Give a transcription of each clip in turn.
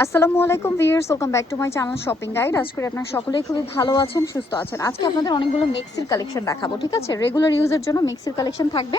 আসসালামু আলাইকুম viewers welcome back to my channel shopping guide আজ করে আপনারা সকলেই খুবই ভালো আছেন সুস্থ আছেন। আজকে আপনাদের অনেকগুলো মিক্সির কালেকশন দেখাবো ঠিক আছে? রেগুলার ইউজের জন্য মিক্সির কালেকশন থাকবে।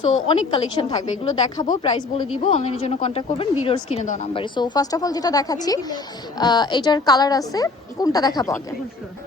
সো অনেক কালেকশন থাকবে। এগুলো দেখাবো প্রাইস বলে দিব অনলাইনের জন্য কন্ট্যাক্ট করবেন ভিডিওর স্ক্রিনে দেওয়া নাম্বারে সো ফার্স্ট অফ অল যেটা দেখাচ্ছি এটার কালার আছে কোনটা দেখাবো আগে?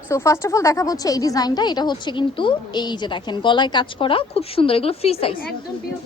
সো ফার্স্ট অফ অল দেখাবো হচ্ছে এই ডিজাইনটা এটা হচ্ছে কিন্তু এই যে দেখেন গলায় কাজ করা খুব সুন্দর। এগুলো ফ্রি সাইজ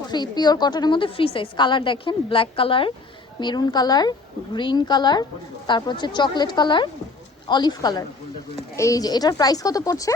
ফ্রি পিওর কটনের মধ্যে ফ্রি সাইজ কালার দেখেন black colour maroon colour green colour তারপর হচ্ছে চকলেট কালার অলিভ কালার। এই যে এটার প্রাইস কত পড়ছে?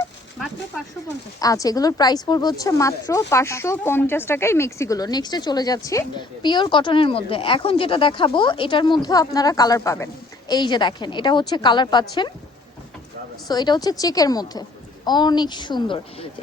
আচ্ছা এগুলোর প্রাইস পড়বে হচ্ছে মাত্র পাঁচশো পঞ্চাশ টাকায় মেক্সিগুলো নেক্সটে চলে যাচ্ছি পিওর কটনের মধ্যে। এখন যেটা দেখাবো এটার মধ্যে আপনারা কালার পাবেন। এই যে দেখেন এটা হচ্ছে কালার পাচ্ছেন। সো এটা হচ্ছে চেকের মধ্যে। অনেক সুন্দর।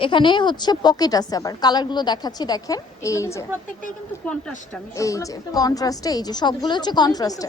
এখানে হচ্ছে পকেট আছে আবার। কালারগুলো দেখাচ্ছি দেখেন। এই যে। প্রত্যেকটাই কিন্তু কন্ট্রাস্ট আমি এই যে কন্ট্রাস্টে এই যে সবগুলো হচ্ছে কন্ট্রাস্টে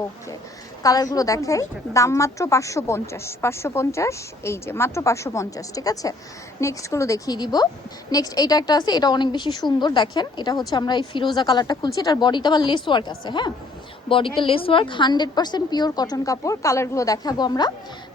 ওকে কালারগুলো দেখাই দাম মাত্র পাঁচশো পঞ্চাশ। পাঁচশো পঞ্চাশ এই যে মাত্র পাঁচশো পঞ্চাশ ঠিক আছে? নেক্সটগুলো দেখিয়ে দিব। নেক্সট এইটা একটা আছে এটা অনেক বেশি সুন্দর দেখেন। এটা হচ্ছে আমরা এই ফিরোজা কালারটা খুলছি। এটার বডিতে আবার লেস ওয়ার্ক আছে হ্যাঁ? বডিতে lace work hundred percent pure cotton কাপড় কালারগুলো দেখাবো আমরা।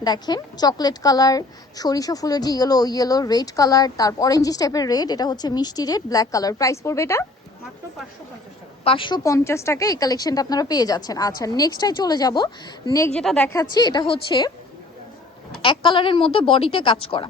দেখেন চকলেট কালার সরিষা ফুলের যে ইয়েলো ইয়েলো রেড কালার তারপর অরেঞ্জিস টাইপের রেড এটা হচ্ছে মিষ্টি রেড ব্ল্যাক কালার প্রাইস পড়বে এটা? পাঁচশো পঞ্চাশ টাকা। এই কালেকশনটা আপনারা পেয়ে যাচ্ছেন। আচ্ছা নেক্সটটাই চলে যাব। নেক্সট যেটা দেখাচ্ছি এটা হচ্ছে এক কালারের মধ্যে বডিতে কাজ করা।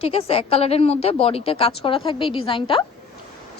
ঠিক আছে? এক কালারের মধ্যে বডিতে কাজ করা থাকবে এই ডিজাইনটা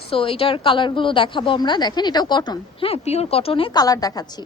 সো এটার কালারগুলো দেখাবো আমরা। দেখেন, এটাও কটন হ্যাঁ পিওর কটনে কালার দেখাচ্ছি।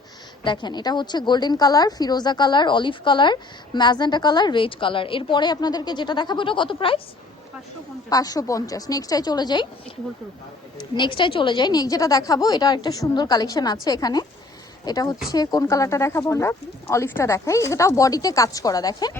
দেখেন, এটা হচ্ছে গোল্ডেন কালার ফিরোজা colour olive colour magenta colour red colour এরপরে আপনাদেরকে যেটা দেখাবো, এটা কত প্রাইস পাঁচশো পঞ্চাশ। নেক্সটটাই চলে যাই। নেক্সটটাই চলে যাই। নেক্সট যেটা দেখাবো, এটা একটা সুন্দর কালেকশন আছে এখানে। এটা হচ্ছে, কোন কালারটা দেখাবো আমরা? অলিভটা দেখাই। এটাও বডিতে কাজ করা, দেখেন।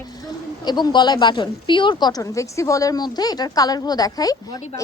এবং গলায় বাটন পিওর কটন ভেক্সি বলের মধ্যে এটার কালারগুলো দেখাই।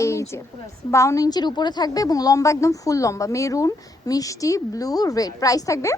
এই যে ইঞ্চির উপরে বাউন্ন ইঞ্চির উপরে থাকবে এবং লম্বা একদম ফুল লম্বা মেরুন মিষ্টি ব্লু রেড। প্রাইস থাকবে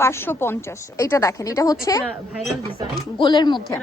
পাঁচশো পঞ্চাশ। এটা দেখেন এটা হচ্ছে গোলের মধ্যে।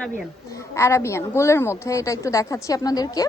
অ্যারাবিয়ান গোলের মধ্যে। এটা একটু দেখাচ্ছি আপনাদেরকে।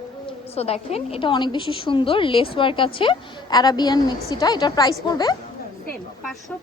সো দেখেন এটা অনেক বেশি সুন্দর লেস ওয়ার্ক আছে। অ্যারাবিয়ান মিক্সিটা এটার প্রাইস পড়বে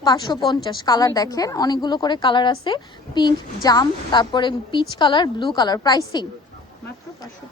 পাঁচশো পঞ্চাশ। কালার দেখেন অনেকগুলো করে কালার আছে। পিঙ্ক জাম তারপরে peach colour blue colour pricing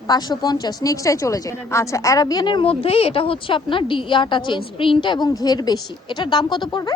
পাঁচশো পঞ্চাশ। নেক্সটাই চলে যায় আচ্ছা অ্যারাবিয়ানের মধ্যেই এটা হচ্ছে আপনার ডিয়াটা চেঞ্জ প্রিন্টটা এবং ঘের বেশি। এটার দাম কত পড়বে?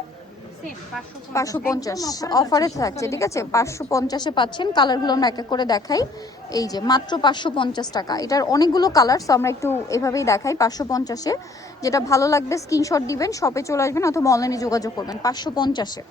পাঁচশো পঞ্চাশ। অফারে থাকছে ঠিক আছে? পাঁচশো পঞ্চাশে পাচ্ছেন। কালারগুলো আমরা এক এক করে দেখাই। এই যে মাত্র পাঁচশো পঞ্চাশ টাকা। এটার অনেকগুলো কালার সো আমরা একটু এভাবেই দেখাই। পাঁচশো পঞ্চাশে। যেটা ভালো লাগবে স্ক্রিনশট দিবেন শপে চলে আসবেন অথবা অনলাইনে যোগাযোগ করবেন। পাঁচশো পঞ্চাশে।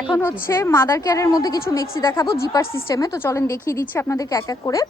এখন হচ্ছে মাদার কেয়ারের মধ্যে কিছু মিক্সি দেখাবো জিপার সিস্টেমে তো চলেন দেখিয়ে দিচ্ছি আপনাদেরকে এক এক করে।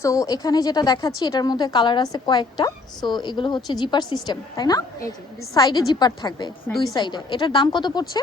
সো এখানে যেটা দেখাচ্ছি এটার মধ্যে কালার আছে কয়েকটা। সো এগুলো হচ্ছে জিপার সিস্টেম তাই না? সাইডে জিপার থাকবে দুই সাইডে এটার দাম কত পড়ছে?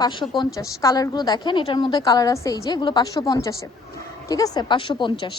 পাঁচশো পঞ্চাশ। কালারগুলো দেখেন এটার মধ্যে কালার আছে এই যে এগুলো পাঁচশো পঞ্চাশে ঠিক আছে? পাঁচশো পঞ্চাশ।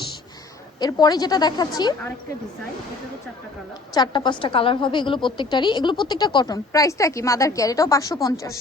এরপরে যেটা দেখাচ্ছি চারটা পাঁচটা কালার হবে এগুলো প্রত্যেকটারই। এগুলো প্রত্যেকটা কটন প্রাইসটা কি? মাদার কেয়ার এটাও পাঁচশো পঞ্চাশ।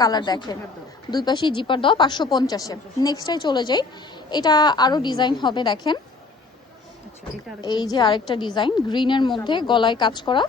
কালার দেখেন। দুই পাশেই জিপার দেওয়া পাঁচশো পঞ্চাশে। নেক্সটাই চলে যাই। এটা আরও ডিজাইন হবে দেখেন। আচ্ছা এই যে আরেকটা ডিজাইন গ্রিনের মধ্যে গলায় কাজ করা।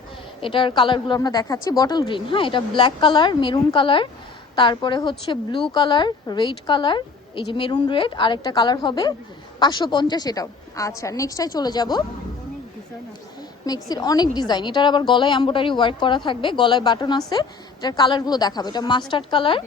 এটার কালারগুলো আমরা দেখাচ্ছি। বটল গ্রিন হ্যাঁ? এটা ব্ল্যাক কালার মেরুন কালার তারপরে হচ্ছে ব্লু কালার রেড কালার এই যে মেরুন রেড, আরেকটা কালার হবে পাঁচশো পঞ্চাশ এটাও। আচ্ছা নেক্সটাই চলে যাব। মিক্সির অনেক ডিজাইন এটার আবার গলায় এম্বোটারি ওয়ার্ক করা থাকবে, গলায় বাটন আছে, এটার কালারগুলো দেখাবো। এটা মাস্টার্ড কালার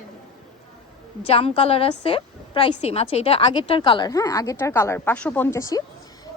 জাম কালার আছে প্রাইস সেম আচ্ছা এটা আগেরটার কালার হ্যাঁ আগেরটার কালার পাঁচশো পঞ্চাশি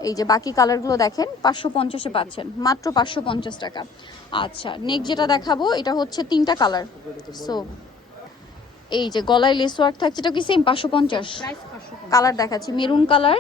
এই যে বাকি কালারগুলো দেখেন, পাঁচশো পঞ্চাশে পাচ্ছেন, মাত্র পাঁচশো পঞ্চাশ টাকা। আচ্ছা নেক্সট যেটা দেখাবো, এটা হচ্ছে তিনটা কালার সো এই যে গলায় লেস ওয়ার্ক থাকছে এটা কি সেম পাঁচশো পঞ্চাশ। কালার দেখাচ্ছি maroon colour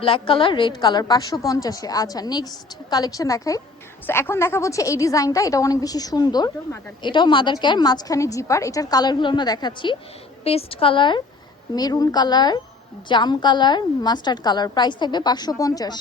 black colour red colour পাঁচশো পঞ্চাশে। আচ্ছা নেক্সট কালেকশন দেখাই। সো এখন দেখা হচ্ছে এই ডিজাইনটা এটা অনেক বেশি সুন্দর। এটাও মাদার এটাও মাদার কেয়ার মাঝখানে জিপার এটার কালারগুলো আমরা দেখাচ্ছি। পেস্ট কালার মেরুন কালার জাম কালার মাস্টার্ড কালার প্রাইস থাকবে পাঁচশো পঞ্চাশ।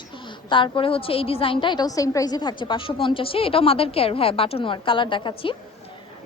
তারপরে হচ্ছে এই ডিজাইনটা এটাও সেম প্রাইসে থাকছে পাঁচশো পঞ্চাশে। এটাও মাদার কেয়ার হ্যাঁ বাটন ওয়ার কালার দেখাচ্ছি।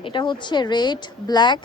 এটা হচ্ছে রেড ব্ল্যাক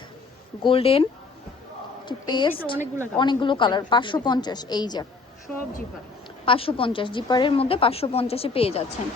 গোল্ডেন পেস্ট অনেকগুলো অনেকগুলো কালার পাঁচশো পঞ্চাশ এই যে। সব জিপার পাঁচশো পঞ্চাশ জিপারের মধ্যে পাঁচশো পঞ্চাশে পেয়ে যাচ্ছেন।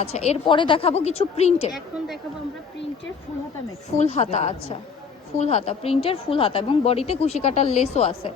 আচ্ছা এরপরে দেখাবো কিছু প্রিন্টের এখন দেখাবো আমরা প্রিন্টের ফুল হাতা ফুল হাতা আচ্ছা। ফুল হাতা প্রিন্টের ফুল হাতা এবং বডিতে কুশি কাটার লেসও আছে।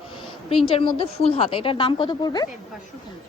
প্রিন্টের মধ্যে ফুল হাতা। এটার দাম কত পড়বে?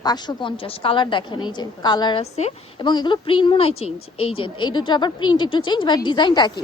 পাঁচশো পঞ্চাশ। কালার দেখেন এই যে কালার আছে এবং এগুলো প্রিন্ট মনে হয় চেঞ্জ এই যে এই দুটো আবার প্রিন্ট একটু চেঞ্জ বাট ডিজাইনটা কি.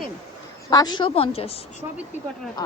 পাঁচশো পঞ্চাশ।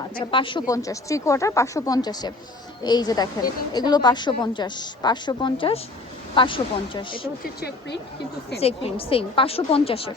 আচ্ছা পাঁচশো পঞ্চাশ থ্রি কোয়ার্টার পাঁচশো পঞ্চাশে। এই যে দেখেন এগুলো পাঁচশো পঞ্চাশ পাঁচশো পঞ্চাশ পাঁচশো পঞ্চাশ। চেক প্রিন্ট সেম পাঁচশো পঞ্চাশে।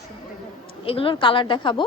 এগুলোর কালার দেখাবো।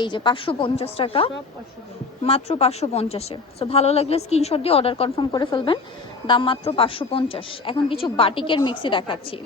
এই যে পাঁচশো পঞ্চাশ টাকা। মাত্র পাঁচশো পঞ্চাশে। সো ভালো লাগলে স্ক্রিনশট দিয়ে অর্ডার কনফার্ম করে ফেলবেন। দাম মাত্র পাঁচশো পঞ্চাশ। এখন কিছু বাটিকের মিক্সি দেখাচ্ছি।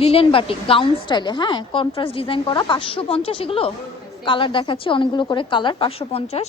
লিলেন বাটিক গাউন স্টাইলে হ্যাঁ কন্ট্রাস্ট ডিজাইন করা পাঁচশো পঞ্চাশ এগুলো? কালার দেখাচ্ছি অনেকগুলো করে কালার পাঁচশো পঞ্চাশ।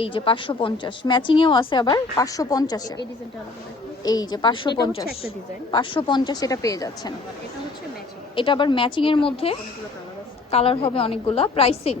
এই যে পাঁচশো পঞ্চাশ। ম্যাচিংয়েও আছে আবার পাঁচশো পঞ্চাশে। এই যে পাঁচশো পঞ্চাশ। পাঁচশো পঞ্চাশ এটা পেয়ে যাচ্ছেন। এটা আবার ম্যাচিংয়ের মধ্যে কালার হবে অনেকগুলো। প্রাইসিং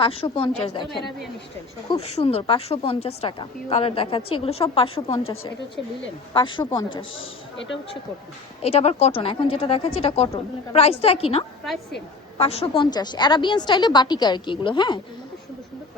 পাঁচশো পঞ্চাশ দেখেন। খুব সুন্দর পাঁচশো পঞ্চাশ টাকা। কালার দেখাচ্ছি এগুলো সব পাঁচশো পঞ্চাশে। পাঁচশো পঞ্চাশ। এটা হচ্ছে কটন এটা আবার কটন এখন যেটা দেখাচ্ছি এটা কটন প্রাইস তো একই না? প্রাইস সেম পাঁচশো পঞ্চাশ। অ্যারাবিয়ান স্টাইলে বাটিকা আর কি এগুলো হ্যাঁ?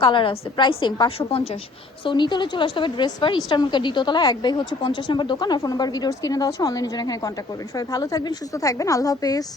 কালার আছে প্রাইস সেম পাঁচশো পঞ্চাশ। সো নিতলে চলে আসতে হবে ড্রেস পার ইস্টার মার্কেট দ্বিতীয়তলা এক বাই হচ্ছে পঞ্চাশ নম্বর দোকান আর ফোন নাম্বার ভিডিওস কিনে দেওয়া আছে অনলাইনের জন্য এখানে কন্ট্যাক্ট করবেন। সবাই ভালো থাকবেন, সুস্থ থাকবেন, আল্লাহ হাফেজ।